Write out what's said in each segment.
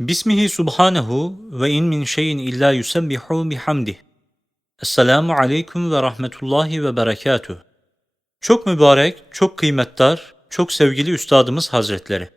Bismihi subhanehu ve in min şeyin illa yusebbihu bihamdih. Esselamu aleyküm ve rahmetullahi ve berekatuh. Çok mübarek, çok kıymetdar, çok sevgili üstadımız hazretleri.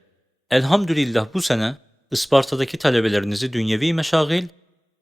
Elhamdülillah bu sene Isparta'daki talebelerinizi dünyevi meşagil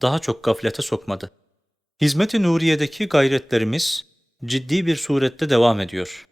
daha çok gaflete sokmadı. Hizmet-i Nuriye'deki gayretlerimiz ciddi bir surette devam ediyor.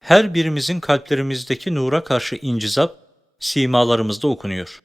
Her birimizin kalplerimizdeki nura karşı incizap simalarımızda okunuyor.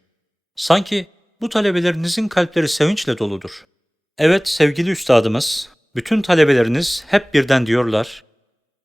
Sanki bu talebelerinizin kalpleri sevinçle doludur. Evet sevgili üstadımız, bütün talebeleriniz hep birden diyorlar.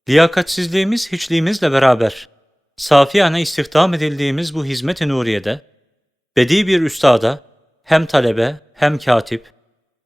Liyakatsizliğimiz hiçliğimizle beraber, safiyane istihdam edildiğimiz bu hizmet-i nuriyede, bedi bir üstada, hem talebe, hem katip,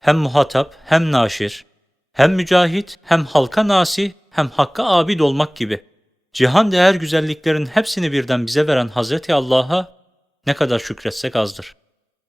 hem muhatap, hem naşir, hem mücahit, hem halka nasi, hem hakka abid olmak gibi cihan değer güzelliklerin hepsini birden bize veren Hazreti Allah'a ne kadar şükretsek azdır.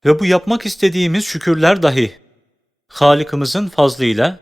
Ve bu yapmak istediğimiz şükürler dahi Halikimizin fazlıyla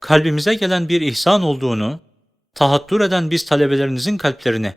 kalbimize gelen bir ihsan olduğunu tahattür eden biz talebelerinizin kalplerini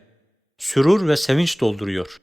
sürur ve sevinç dolduruyor.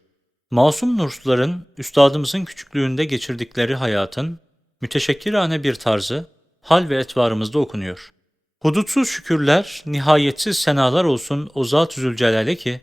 Masum nursların üstadımızın küçüklüğünde geçirdikleri hayatın müteşekkirane bir tarzı hal ve etvarımızda okunuyor. Hudutsuz şükürler, nihayetsiz senalar olsun o Zat-ı ki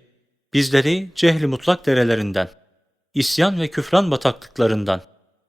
bizleri cehli mutlak derelerinden, isyan ve küfran bataklıklarından,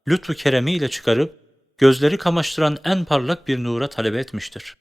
lütfu keremiyle çıkarıp gözleri kamaştıran en parlak bir nura talep etmiştir.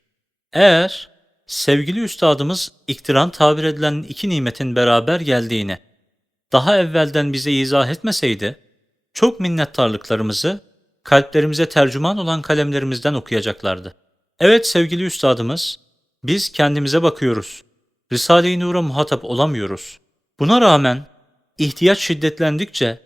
Eğer sevgili üstadımız iktiran tabir edilen iki nimetin beraber geldiğini daha evvelden bize izah etmeseydi, çok minnettarlıklarımızı kalplerimize tercüman olan kalemlerimizden okuyacaklardı. Evet sevgili üstadımız, biz kendimize bakıyoruz. Risale-i Nur'a muhatap olamıyoruz. Buna rağmen ihtiyaç şiddetlendikçe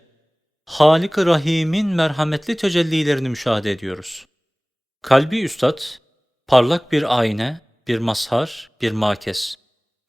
Halik-i Rahim'in merhametli tecellilerini müşahede ediyoruz. Kalbi üstad, parlak bir ayna, bir mazhar, bir makes.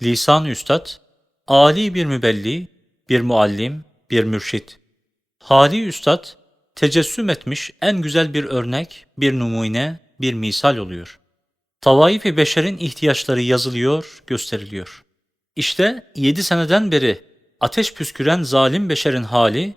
Lisan üstad, âli bir mübelli, bir muallim, bir mürşit. Hali üstad, tecessüm etmiş en güzel bir örnek, bir numune, bir misal oluyor. Tavaif-i beşerin ihtiyaçları yazılıyor, gösteriliyor. İşte yedi seneden beri ateş püsküren zalim beşerin hali,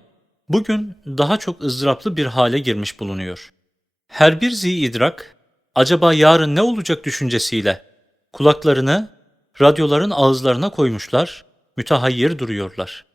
bugün daha çok ızdıraplı bir hale girmiş bulunuyor. Her bir zi idrak, acaba yarın ne olacak düşüncesiyle kulaklarını radyoların ağızlarına koymuşlar, mütehayyir duruyorlar.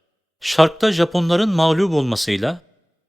Şarkta Japonların mağlup olmasıyla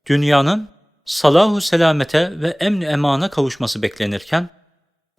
dünyanın salahu selamete ve emni emana kavuşması beklenirken,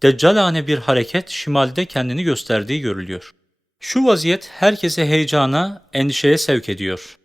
deccalane bir hareket şimalde kendini gösterdiği görülüyor. Şu vaziyet herkese heyecana, endişeye sevk ediyor.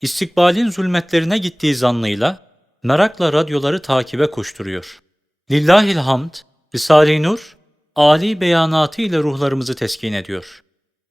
İstikbalin zulmetlerine gittiği zannıyla merakla radyoları takibe koşturuyor. Lillahil hamd, Risale-i Nur, âli beyanatı ile ruhlarımızı teskin ediyor.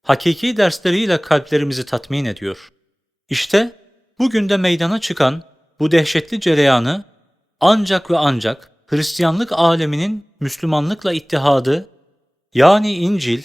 Hakiki dersleriyle kalplerimizi tatmin ediyor. İşte bugün de meydana çıkan bu dehşetli cereyanı ancak ve ancak Hristiyanlık aleminin Müslümanlıkla ittihadı yani İncil,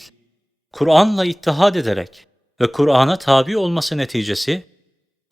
Kur'an'la ittihad ederek ve Kur'an'a tabi olması neticesi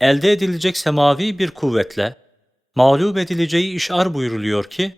elde edilecek semavi bir kuvvetle mağlup edileceği işar buyuruluyor ki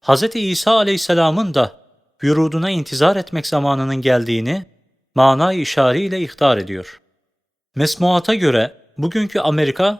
Hz. İsa aleyhisselamın da vüruduna intizar etmek zamanının geldiğini mana işariyle ihtar ediyor. Mesmuata göre bugünkü Amerika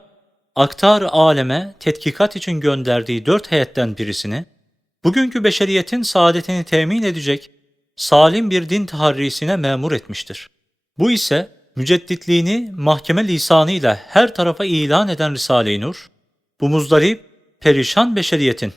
aktar aleme tetkikat için gönderdiği dört heyetten birisini, bugünkü beşeriyetin saadetini temin edecek salim bir din taharrisine memur etmiştir. Bu ise mücedditliğini mahkeme lisanıyla her tarafa ilan eden Risale-i Nur, bu muzdarip, perişan beşeriyetin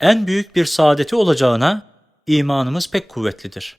en büyük bir saadeti olacağına imanımız pek kuvvetlidir.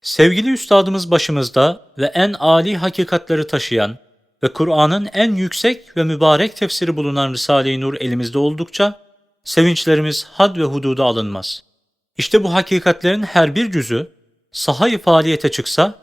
Sevgili üstadımız başımızda ve en âli hakikatleri taşıyan ve Kur'an'ın en yüksek ve mübarek tefsiri bulunan Risale-i Nur elimizde oldukça sevinçlerimiz had ve hududa alınmaz. İşte bu hakikatlerin her bir cüzü sahayı faaliyete çıksa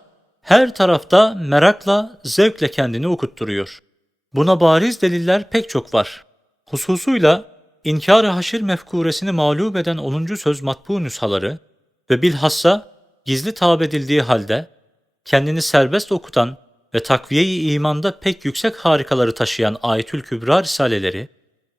her tarafta merakla, zevkle kendini okutturuyor. Buna bariz deliller pek çok var. Hususuyla İnkar-ı Haşir mefkuresini mağlup eden 10. söz matbu nüshaları ve bilhassa gizli tab edildiği halde kendini serbest okutan ve takviye-i imanda pek yüksek harikaları taşıyan Ayetül Kübra risaleleri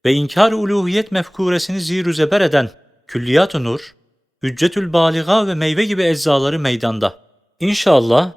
ve inkar-ı uluhiyet mefkuresini zir zeber eden Külliyat-ı Nur, Hüccetül Baliga ve meyve gibi eczaları meydanda. İnşallah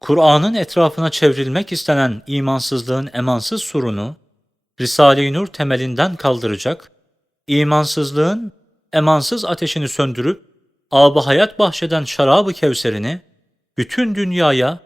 Kur'an'ın etrafına çevrilmek istenen imansızlığın emansız surunu Risale-i Nur temelinden kaldıracak, imansızlığın emansız ateşini söndürüp, ab hayat bahşeden şarabı kevserini, bütün dünyaya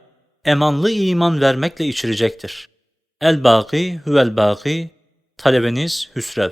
emanlı iman vermekle içirecektir. El-Bâki huvel-Bâki, talebeniz Hüsrev.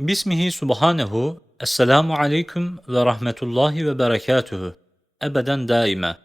Bismihi subhanehu, Esselamu aleyküm ve rahmetullahi ve berekatuhu. Ebeden daime.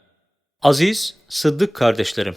Aziz, sıddık kardeşlerim,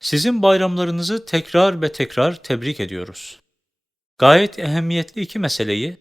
sizin bayramlarınızı tekrar ve tekrar tebrik ediyoruz. Gayet ehemmiyetli iki meseleyi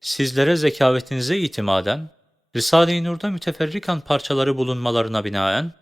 sizlere zekavetinize itimaden, Risale-i Nur'da müteferrikan parçaları bulunmalarına binaen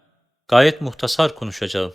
gayet muhtasar konuşacağım.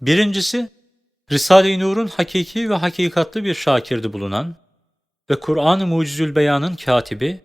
Birincisi, Risale-i Nur'un hakiki ve hakikatlı bir şakirdi bulunan ve Kur'an-ı Mucizül Beyan'ın katibi,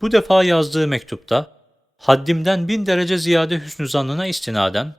bu defa yazdığı mektupta, haddimden bin derece ziyade hüsnü zannına istinaden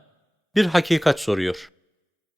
bir hakikat soruyor.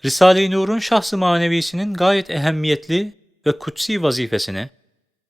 Risale-i Nur'un şahsı manevisinin gayet ehemmiyetli ve kutsi vazifesini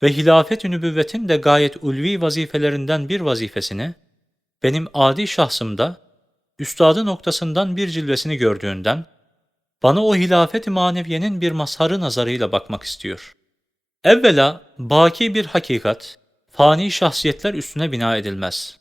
ve hilafet-i nübüvvetin de gayet ulvi vazifelerinden bir vazifesini, benim adi şahsımda, üstadı noktasından bir cilvesini gördüğünden, bana o hilafet-i maneviyenin bir mazharı nazarıyla bakmak istiyor. Evvela, baki bir hakikat, fani şahsiyetler üstüne bina edilmez.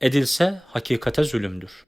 Edilse hakikate zulümdür.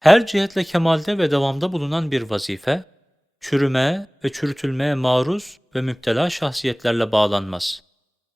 Her cihetle kemalde ve devamda bulunan bir vazife, çürümeye ve çürütülmeye maruz ve müptela şahsiyetlerle bağlanmaz.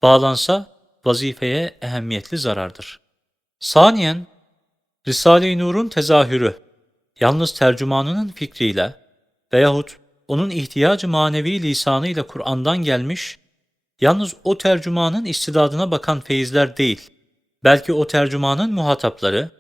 Bağlansa vazifeye ehemmiyetli zarardır. Saniyen, Risale-i Nur'un tezahürü, yalnız tercümanının fikriyle veyahut onun ihtiyacı manevi lisanıyla Kur'an'dan gelmiş, yalnız o tercümanın istidadına bakan feyizler değil, belki o tercümanın muhatapları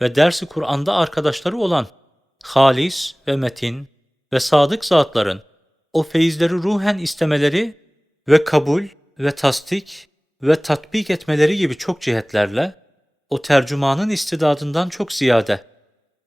ve dersi Kur'an'da arkadaşları olan halis ve metin ve sadık zatların o feyizleri ruhen istemeleri ve kabul ve tasdik ve tatbik etmeleri gibi çok cihetlerle o tercümanın istidadından çok ziyade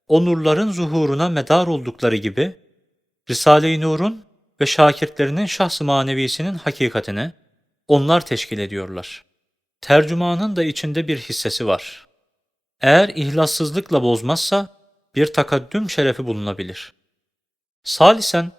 o nurların zuhuruna medar oldukları gibi Risale-i Nur'un ve şakirtlerinin şahs-ı manevisinin hakikatini onlar teşkil ediyorlar. Tercümanın da içinde bir hissesi var. Eğer ihlassızlıkla bozmazsa bir takaddüm şerefi bulunabilir. Salisen,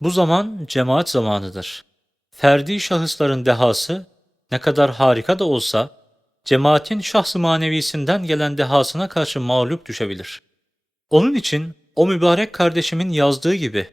bu zaman cemaat zamanıdır. Ferdi şahısların dehası ne kadar harika da olsa, cemaatin şahs-ı manevisinden gelen dehasına karşı mağlup düşebilir. Onun için o mübarek kardeşimin yazdığı gibi,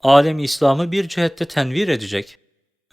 alem İslam'ı bir cihette tenvir edecek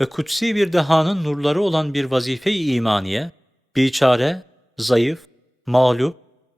ve kutsi bir dehanın nurları olan bir vazife-i imaniye, biçare, zayıf, mağlup,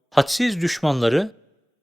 hadsiz düşmanları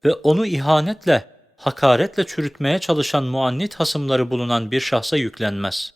ve onu ihanetle, hakaretle çürütmeye çalışan muannit hasımları bulunan bir şahsa yüklenmez.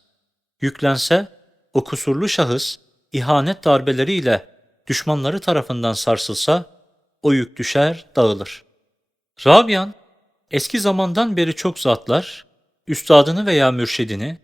Yüklense, o kusurlu şahıs, ihanet darbeleriyle düşmanları tarafından sarsılsa, o yük düşer, dağılır. Rabian, eski zamandan beri çok zatlar, üstadını veya mürşidini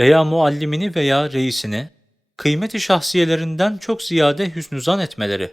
veya muallimini veya reisini, kıymeti şahsiyelerinden çok ziyade hüsnüzan etmeleri,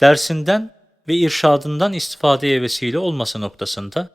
dersinden ve irşadından istifadeye vesile olması noktasında,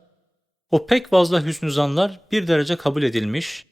o pek fazla hüsnüzanlar bir derece kabul edilmiş,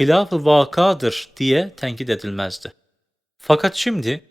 hilaf-ı vakadır diye tenkit edilmezdi. Fakat şimdi,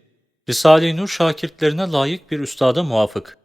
Risale-i Nur şakirtlerine layık bir üstada muvafık,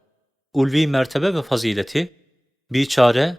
ulvi mertebe ve fazileti, biçare,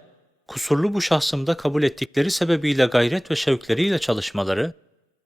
kusurlu bu şahsımda kabul ettikleri sebebiyle gayret ve şevkleriyle çalışmaları,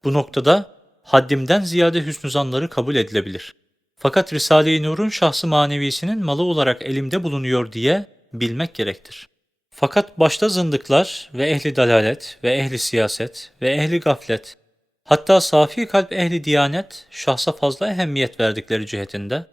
bu noktada haddimden ziyade hüsnüzanları kabul edilebilir. Fakat Risale-i Nur'un şahsı manevisinin malı olarak elimde bulunuyor diye bilmek gerektir. Fakat başta zındıklar ve ehli dalalet ve ehli siyaset ve ehli gaflet, hatta safi kalp ehli diyanet şahsa fazla ehemmiyet verdikleri cihetinde,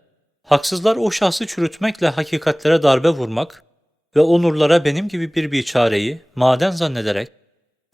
haksızlar o şahsı çürütmekle hakikatlere darbe vurmak ve onurlara benim gibi bir biçareyi maden zannederek,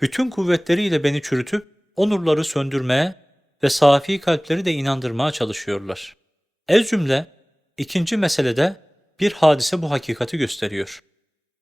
bütün kuvvetleriyle beni çürütüp onurları söndürmeye ve safi kalpleri de inandırmaya çalışıyorlar. Ez cümle, ikinci meselede bir hadise bu hakikati gösteriyor.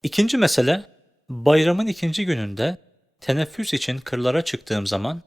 İkinci mesele, bayramın ikinci gününde teneffüs için kırlara çıktığım zaman,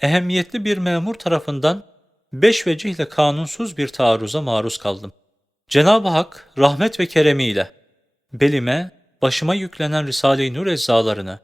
ehemmiyetli bir memur tarafından beş vecihle kanunsuz bir taarruza maruz kaldım. Cenab-ı Hak rahmet ve keremiyle belime, başıma yüklenen Risale-i Nur eczalarını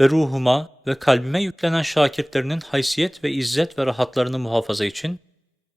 ve ruhuma ve kalbime yüklenen şakirtlerinin haysiyet ve izzet ve rahatlarını muhafaza için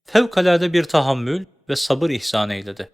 fevkalade bir tahammül ve sabır ihsan eyledi.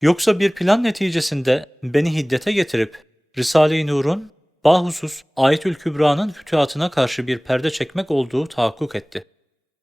Yoksa bir plan neticesinde beni hiddete getirip Risale-i Nur'un bahusus Ayetül Kübra'nın fütühatına karşı bir perde çekmek olduğu tahakkuk etti.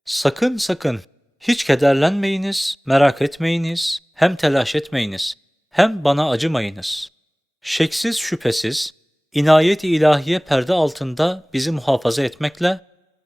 Sakın sakın hiç kederlenmeyiniz, merak etmeyiniz, hem telaş etmeyiniz, hem bana acımayınız. Şeksiz şüphesiz, inayet-i ilahiye perde altında bizi muhafaza etmekle,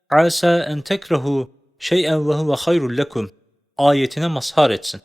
asa en tekrahu şey'en ve huve hayrul lekum ayetine mazhar etsin.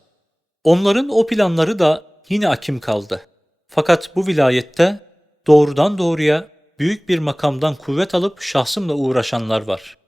Onların o planları da yine akim kaldı. Fakat bu vilayette doğrudan doğruya büyük bir makamdan kuvvet alıp şahsımla uğraşanlar var.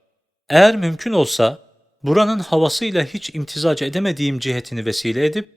Eğer mümkün olsa buranın havasıyla hiç imtizac edemediğim cihetini vesile edip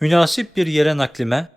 münasip bir yere naklime,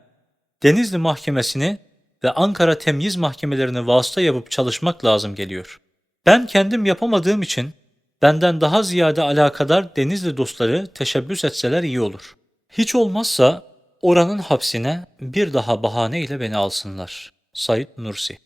Denizli Mahkemesini ve Ankara Temyiz Mahkemelerini vasıta yapıp çalışmak lazım geliyor. Ben kendim yapamadığım için benden daha ziyade alakadar Denizli dostları teşebbüs etseler iyi olur. Hiç olmazsa oranın hapsine bir daha bahane ile beni alsınlar. Said Nursi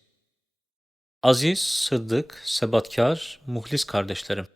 Aziz, sıddık, sebatkar, muhlis kardeşlerim.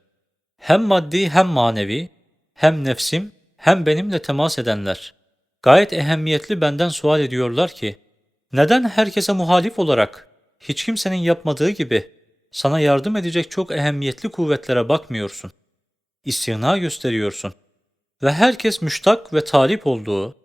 Hem maddi hem manevi, hem nefsim, hem benimle temas edenler. Gayet ehemmiyetli benden sual ediyorlar ki, neden herkese muhalif olarak, hiç kimsenin yapmadığı gibi, sana yardım edecek çok ehemmiyetli kuvvetlere bakmıyorsun? İstina gösteriyorsun. Ve herkes müştak ve talip olduğu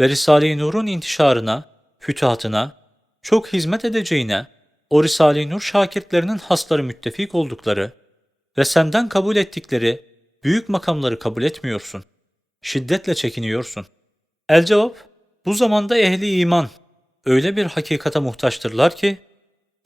ve Risale-i Nur'un intişarına, fütuhatına, çok hizmet edeceğine, o Risale-i Nur şakirtlerinin hasları müttefik oldukları ve senden kabul ettikleri büyük makamları kabul etmiyorsun. Şiddetle çekiniyorsun. El cevap, bu zamanda ehli iman öyle bir hakikate muhtaçtırlar ki,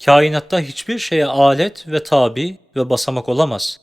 kainatta hiçbir şeye alet ve tabi ve basamak olamaz.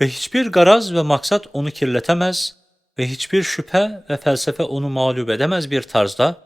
Ve hiçbir garaz ve maksat onu kirletemez ve hiçbir şüphe ve felsefe onu mağlup edemez bir tarzda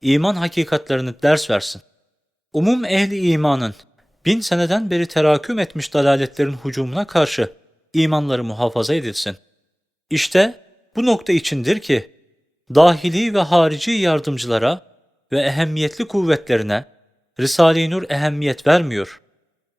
iman hakikatlerini ders versin. Umum ehli imanın bin seneden beri teraküm etmiş dalaletlerin hücumuna karşı imanları muhafaza edilsin. İşte bu nokta içindir ki dahili ve harici yardımcılara ve ehemmiyetli kuvvetlerine Risale-i Nur ehemmiyet vermiyor.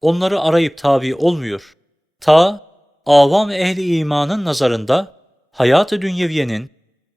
Onları arayıp tabi olmuyor. Ta avam ehli imanın nazarında hayat-ı dünyeviyenin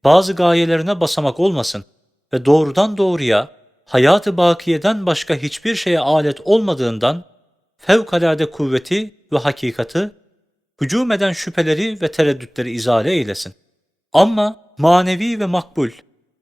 bazı gayelerine basamak olmasın ve doğrudan doğruya hayat-ı bakiyeden başka hiçbir şeye alet olmadığından fevkalade kuvveti ve hakikati hücum eden şüpheleri ve tereddütleri izale eylesin. Ama manevi ve makbul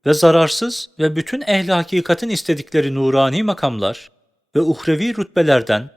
ve zararsız ve bütün ehli hakikatin istedikleri nurani makamlar ve uhrevi rütbelerden,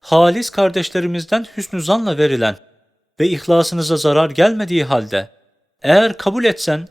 halis kardeşlerimizden hüsnü zanla verilen ve ihlasınıza zarar gelmediği halde, eğer kabul etsen,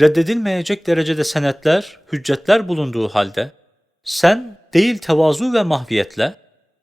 reddedilmeyecek derecede senetler, hüccetler bulunduğu halde, sen değil tevazu ve mahviyetle,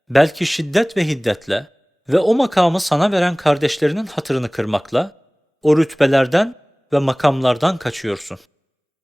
belki şiddet ve hiddetle ve o makamı sana veren kardeşlerinin hatırını kırmakla, o rütbelerden ve makamlardan kaçıyorsun.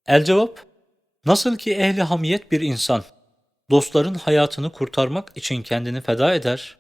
El cevap, nasıl ki ehli hamiyet bir insan, dostların hayatını kurtarmak için kendini feda eder,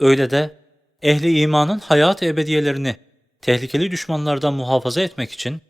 öyle de ehli imanın hayat ebediyelerini tehlikeli düşmanlardan muhafaza etmek için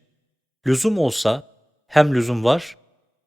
lüzum olsa hem lüzum var,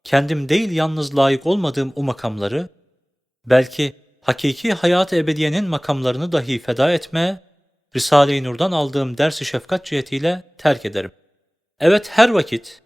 kendim değil yalnız layık olmadığım o makamları, belki hakiki hayat ebediyenin makamlarını dahi feda etmeye, Risale-i Nur'dan aldığım dersi şefkat cihetiyle terk ederim. Evet her vakit,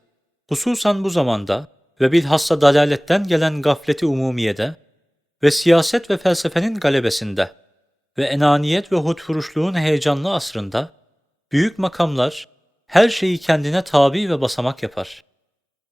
hususan bu zamanda ve bilhassa dalaletten gelen gafleti umumiyede ve siyaset ve felsefenin galebesinde ve enaniyet ve hutfuruşluğun heyecanlı asrında, büyük makamlar her şeyi kendine tabi ve basamak yapar.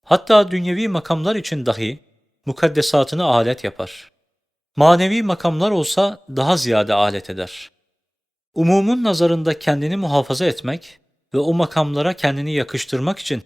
Hatta dünyevi makamlar için dahi mukaddesatını alet yapar. Manevi makamlar olsa daha ziyade alet eder. Umumun nazarında kendini muhafaza etmek ve o makamlara kendini yakıştırmak için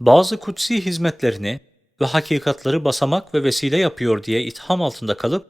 bazı kutsi hizmetlerini ve hakikatları basamak ve vesile yapıyor diye itham altında kalıp,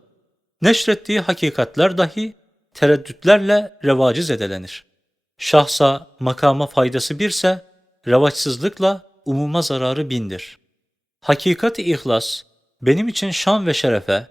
neşrettiği hakikatler dahi tereddütlerle revacı zedelenir. Şahsa, makama faydası birse, revaçsızlıkla umuma zararı bindir. Hakikat-i ihlas, benim için şan ve şerefe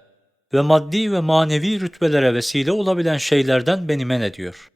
ve maddi ve manevi rütbelere vesile olabilen şeylerden beni men ediyor.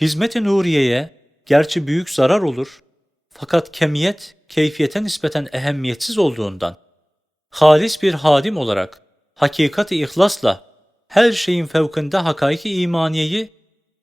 Hizmet-i Nuriye'ye gerçi büyük zarar olur, fakat kemiyet, keyfiyete nispeten ehemmiyetsiz olduğundan, halis bir hadim olarak, hakikat-i ihlasla, her şeyin fevkinde hakaiki imaniyeyi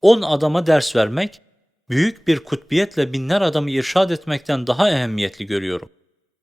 on adama ders vermek, büyük bir kutbiyetle binler adamı irşad etmekten daha ehemmiyetli görüyorum.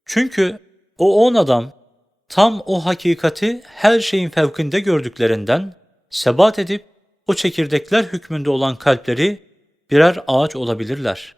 Çünkü o on adam tam o hakikati her şeyin fevkinde gördüklerinden sebat edip o çekirdekler hükmünde olan kalpleri birer ağaç olabilirler.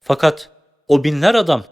Fakat o binler adam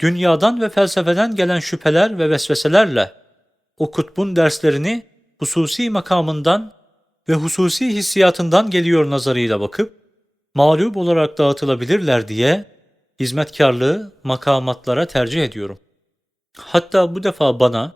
dünyadan ve felsefeden gelen şüpheler ve vesveselerle o kutbun derslerini hususi makamından ve hususi hissiyatından geliyor nazarıyla bakıp mağlup olarak dağıtılabilirler diye hizmetkarlığı makamatlara tercih ediyorum. Hatta bu defa bana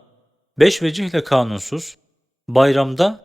beş vecihle kanunsuz, bayramda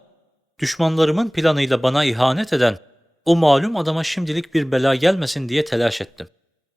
düşmanlarımın planıyla bana ihanet eden o malum adama şimdilik bir bela gelmesin diye telaş ettim.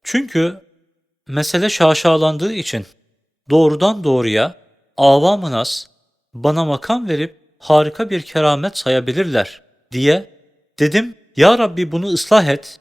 Çünkü mesele şaşalandığı için doğrudan doğruya avam-ı nas bana makam verip harika bir keramet sayabilirler diye dedim ya Rabbi bunu ıslah et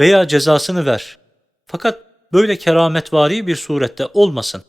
veya cezasını ver. Fakat böyle kerametvari bir surette olmasın.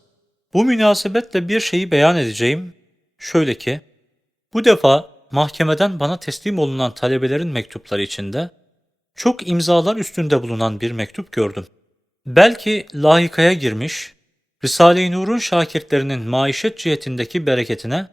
Bu münasebetle bir şeyi beyan edeceğim. Şöyle ki, bu defa mahkemeden bana teslim olunan talebelerin mektupları içinde çok imzalar üstünde bulunan bir mektup gördüm. Belki lahikaya girmiş, Risale-i Nur'un şakirtlerinin maişet cihetindeki bereketine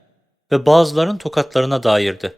ve bazıların tokatlarına dairdi.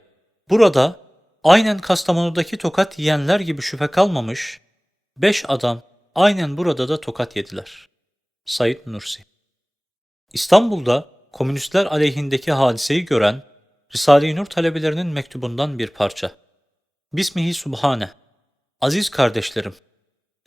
Burada aynen Kastamonu'daki tokat yiyenler gibi şüphe kalmamış, beş adam aynen burada da tokat yediler. Said Nursi İstanbul'da komünistler aleyhindeki hadiseyi gören Risale-i Nur talebelerinin mektubundan bir parça. Bismihi Subhane Aziz kardeşlerim,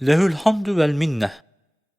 lehül hamdü vel minne.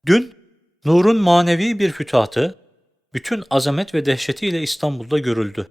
Dün Nur'un manevi bir fütuhatı, bütün azamet ve dehşetiyle İstanbul'da görüldü.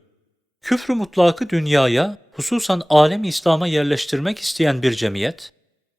Küfrü mutlakı dünyaya, hususan alem İslam'a yerleştirmek isteyen bir cemiyet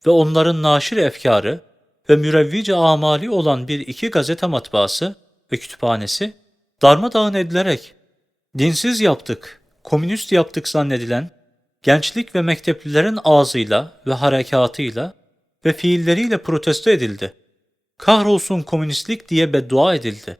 ve onların naşir efkarı ve mürevvice amali olan bir iki gazete matbaası ve kütüphanesi darmadağın edilerek dinsiz yaptık, komünist yaptık zannedilen gençlik ve mekteplilerin ağzıyla ve harekatıyla ve fiilleriyle protesto edildi. Kahrolsun komünistlik diye beddua edildi.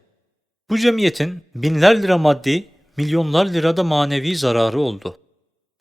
Bu cemiyetin binler lira maddi, milyonlar lirada manevi zararı oldu.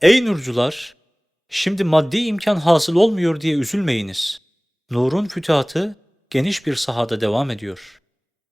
Ey nurcular! Şimdi maddi imkan hasıl olmuyor diye üzülmeyiniz. Nur'un fütuhatı geniş bir sahada devam ediyor.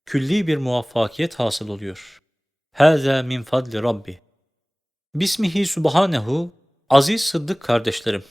Külli bir muvaffakiyet hasıl oluyor. Hâzâ min fadli Rabbi. Bismihi Subhanehu, aziz sıddık kardeşlerim.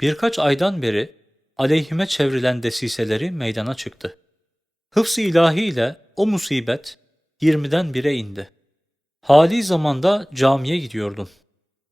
Birkaç aydan beri aleyhime çevrilen desiseleri meydana çıktı. Hıfz-ı ilahiyle o musibet 20'den 1'e indi. Hali zamanda camiye gidiyordum.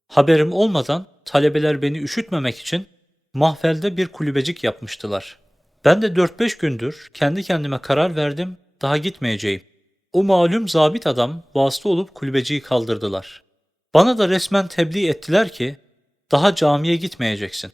Haberim olmadan talebeler beni üşütmemek için mahfelde bir kulübecik yapmıştılar. Ben de 4-5 gündür kendi kendime karar verdim, daha gitmeyeceğim. O malum zabit adam vasıta olup kulübeciyi kaldırdılar. Bana da resmen tebliğ ettiler ki, daha camiye gitmeyeceksin.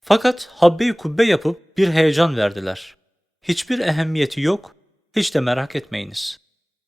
Fakat habbe kubbe yapıp bir heyecan verdiler. Hiçbir ehemmiyeti yok, hiç de merak etmeyiniz.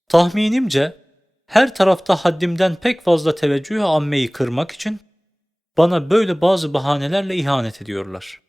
Tahminimce her tarafta haddimden pek fazla teveccüh ammeyi kırmak için bana böyle bazı bahanelerle ihanet ediyorlar.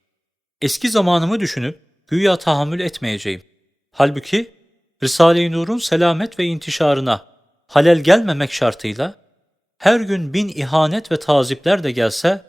Eski zamanımı düşünüp güya tahammül etmeyeceğim. Halbuki Risale-i Nur'un selamet ve intişarına halel gelmemek şartıyla her gün bin ihanet ve tazipler de gelse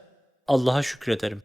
Allah'a şükrederim.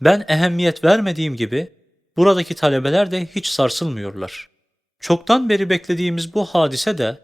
Ben ehemmiyet vermediğim gibi buradaki talebeler de hiç sarsılmıyorlar. Çoktan beri beklediğimiz bu hadise de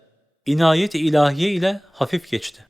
inayet-i ilahiye ile hafif geçti.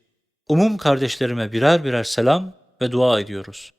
Umum kardeşlerime birer birer selam ve dua ediyoruz.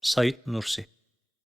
Said Nursi